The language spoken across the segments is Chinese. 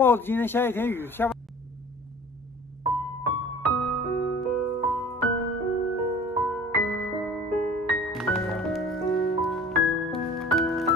豹子今天下一天雨，下。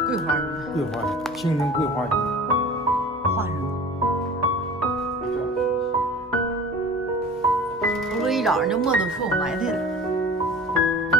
桂花鱼，桂花鱼，清蒸桂花鱼。花生。不是一早上就磨都说我埋汰了，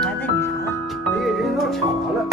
埋汰你啥了？给人道铲完了。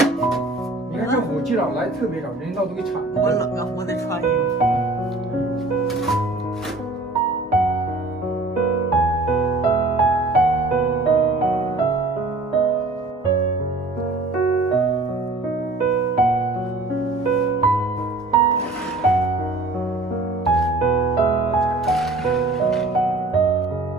你看这虎今早来特别早，人道都给铲了。我冷啊，我得穿衣服。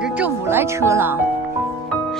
这政府来车了，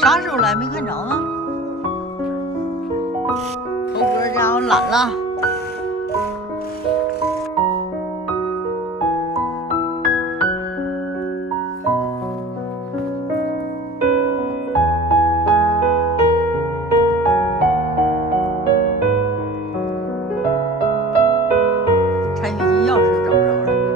啥时候来没看着吗？头哥家伙懒了。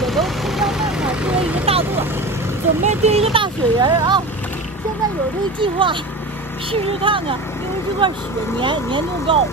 也都互相看看，堆一个大垛准备堆一个大雪人啊！现在有这个计划，试试看看，因为这块雪粘粘度高。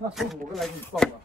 那松鼠过来给你抱个。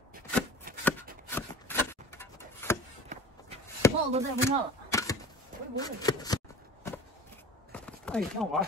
帽子戴不上了。哎，挺好玩。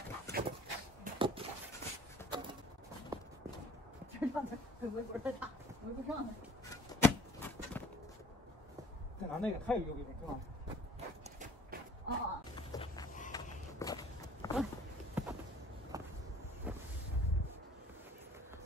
这上头这围脖太大，围不上了。再拿那个，还有一个围脖，是吧？啊。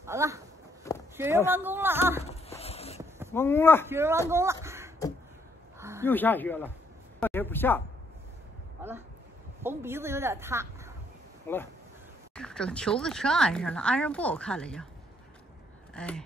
好了，雪人完工了啊！完工了，雪人完工了。又下雪了，半天不下了。好了，红鼻子有点塌。好了，整球子全安上了，安上不好看了就。哎，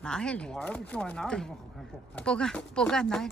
拿下来。这玩意儿这玩意儿哪有什么好看不好看？不好看，不好看，拿下来。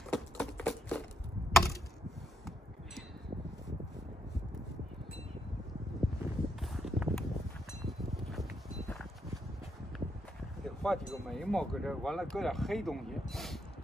画几个眉毛搁这，完了搁点黑东西，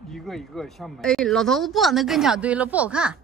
一个一个像眉。哎，老头子不往那跟前堆了，不好看，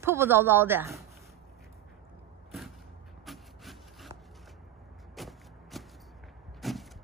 破破糟糟的。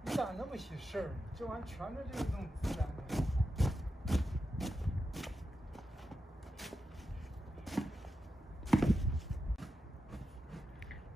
你咋那么些事儿？这玩意儿全是这种自然的。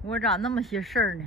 我咋那么些事儿呢？